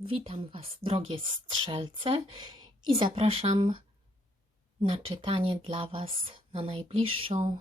Witam Was, drogie strzelce, i zapraszam na czytanie dla Was na najbliższą,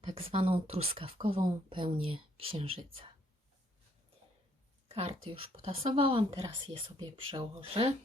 tak zwaną truskawkową pełnię księżyca. Karty już potasowałam, teraz je sobie przełożę.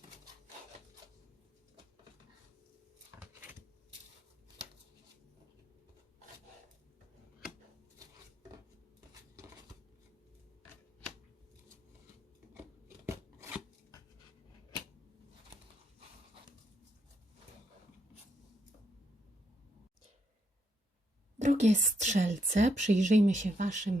Drogie strzelce, przyjrzyjmy się Waszym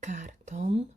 kartom.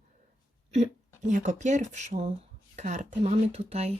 Jako pierwszą kartę mamy tutaj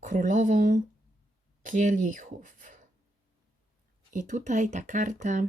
królową kielichów. I tutaj ta karta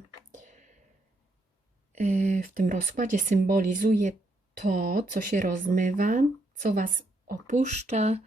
y, w tym rozkładzie symbolizuje to, co się rozmywa, co Was opuszcza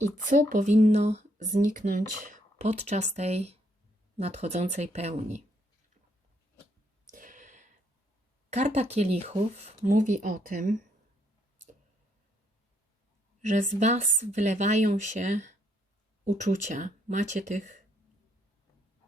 i co powinno zniknąć podczas tej nadchodzącej pełni. Karta kielichów mówi o tym, że z Was wylewają się uczucia. Macie tych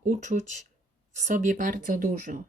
uczuć w sobie bardzo dużo.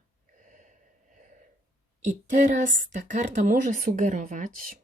I teraz ta karta może sugerować,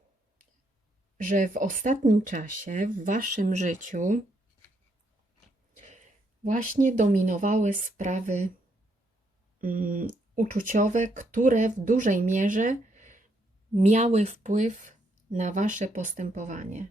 że w ostatnim czasie w Waszym życiu właśnie dominowały sprawy um, uczuciowe, które w dużej mierze miały wpływ na Wasze postępowanie.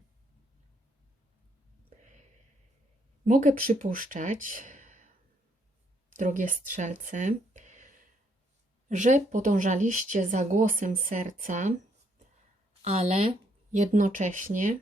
Mogę przypuszczać, drogie strzelce, że podążaliście za głosem serca, ale jednocześnie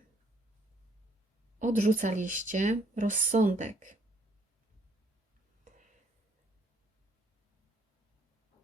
odrzucaliście rozsądek.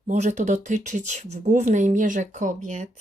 Może to dotyczyć w głównej mierze kobiet,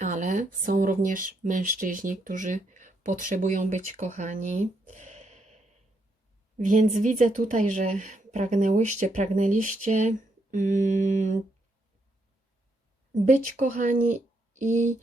ale są również mężczyźni, którzy potrzebują być kochani. Więc widzę tutaj, że pragnęłyście, pragnęliście mm, być kochani i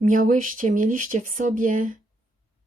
miałyście, mieliście w sobie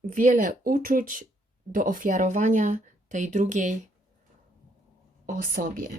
wiele uczuć do ofiarowania tej drugiej osobie.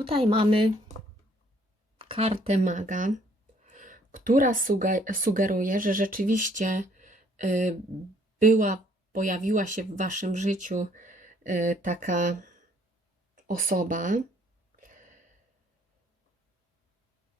Tutaj mamy kartę maga, która sugeruje, że rzeczywiście y, była, pojawiła się w waszym życiu y, taka osoba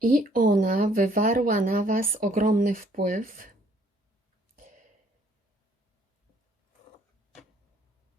i ona wywarła na was ogromny wpływ.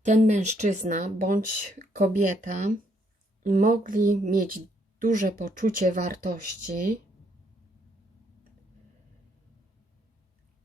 Ten mężczyzna bądź kobieta mogli mieć duże poczucie wartości,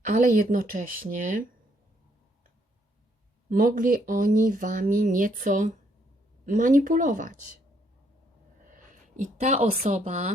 ale jednocześnie mogli oni wami nieco manipulować. I ta osoba,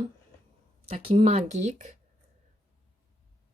taki magik,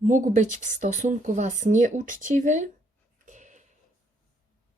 mógł być w stosunku was nieuczciwy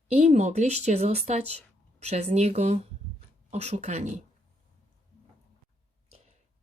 i mogliście zostać przez niego oszukani.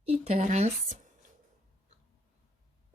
I teraz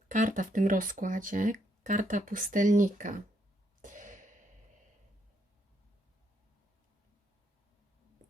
karta w tym rozkładzie, karta pustelnika.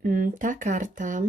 Mm, ta karta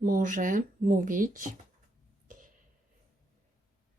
może mówić,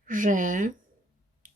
że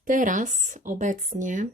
teraz, obecnie,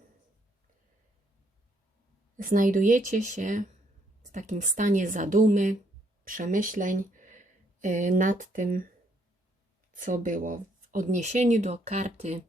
znajdujecie się w takim stanie zadumy, przemyśleń y, nad tym, co było. W odniesieniu do karty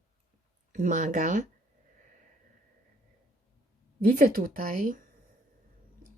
maga, widzę tutaj,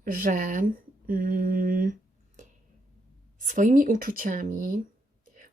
że mm, swoimi uczuciami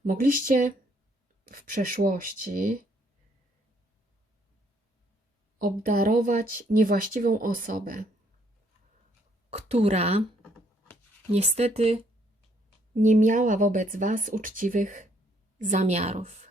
mogliście w przeszłości obdarować niewłaściwą osobę, która niestety nie miała wobec Was uczciwych zamiarów.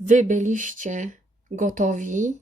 Wy byliście gotowi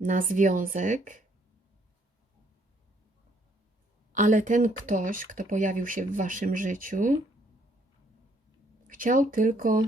na związek, ale ten ktoś, kto pojawił się w waszym życiu, chciał tylko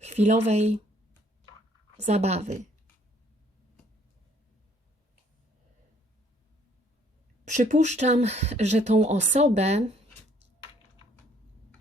chwilowej zabawy. Przypuszczam, że tą osobę,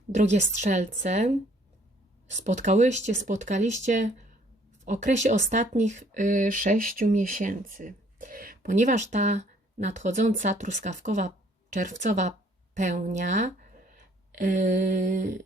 drogie strzelce, spotkałyście, spotkaliście w okresie ostatnich y, sześciu miesięcy, ponieważ ta nadchodząca truskawkowa, czerwcowa pełnia y,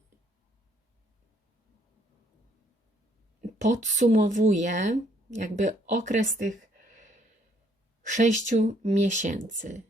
podsumowuje jakby okres tych sześciu miesięcy.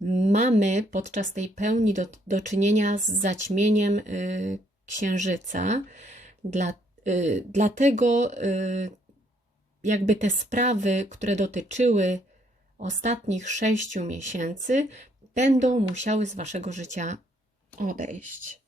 Mamy podczas tej pełni do, do czynienia z zaćmieniem y, księżyca, dla, y, dlatego y, jakby te sprawy, które dotyczyły ostatnich sześciu miesięcy, będą musiały z waszego życia odejść.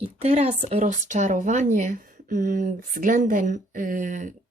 I teraz rozczarowanie mm, względem y,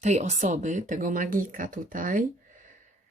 tej osoby, tego magika tutaj,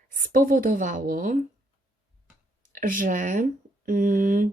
spowodowało, że mm,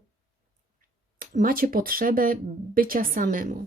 macie potrzebę bycia samemu.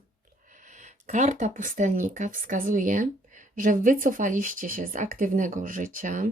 Karta pustelnika wskazuje, że wycofaliście się z aktywnego życia,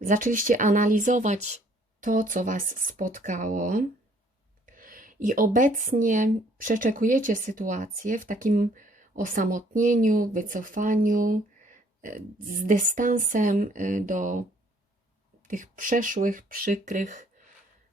zaczęliście analizować to, co Was spotkało, i obecnie przeczekujecie sytuację w takim osamotnieniu, wycofaniu, e, z dystansem e, do tych przeszłych, przykrych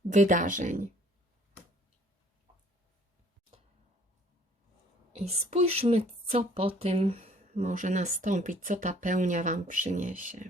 wydarzeń. I spójrzmy, co po tym może nastąpić, co ta pełnia Wam przyniesie.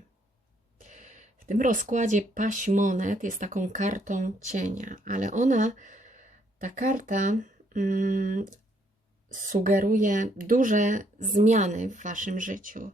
W tym rozkładzie paść monet jest taką kartą cienia, ale ona ta karta mm, sugeruje duże zmiany w waszym życiu.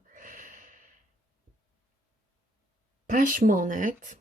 Paść monet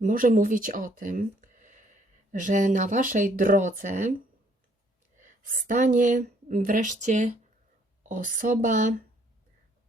może mówić o tym, że na waszej drodze stanie wreszcie osoba,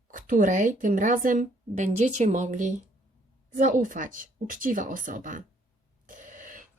której tym razem będziecie mogli zaufać, uczciwa osoba.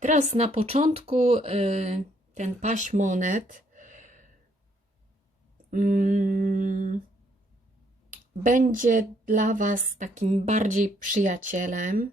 Teraz na początku y, ten paś monet mm, będzie dla Was takim bardziej przyjacielem,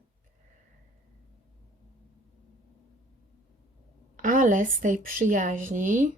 ale z tej przyjaźni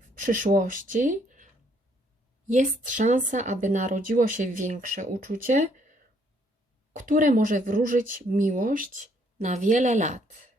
w przyszłości jest szansa, aby narodziło się większe uczucie, które może wróżyć miłość na wiele lat.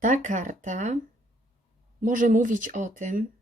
Ta karta może mówić o tym,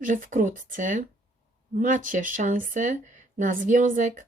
że wkrótce macie szansę na związek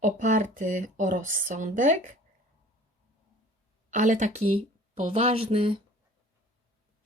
oparty o rozsądek, ale taki poważny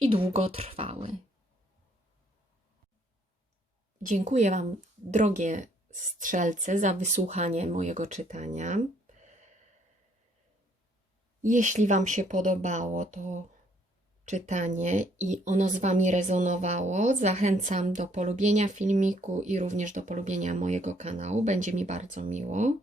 i długotrwały. Dziękuję Wam, drogie strzelce, za wysłuchanie mojego czytania. Jeśli Wam się podobało to czytanie i ono z Wami rezonowało, zachęcam do polubienia filmiku i również do polubienia mojego kanału. Będzie mi bardzo miło.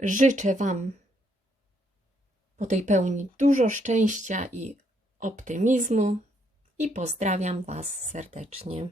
Życzę Wam po tej pełni dużo szczęścia i optymizmu i pozdrawiam Was serdecznie.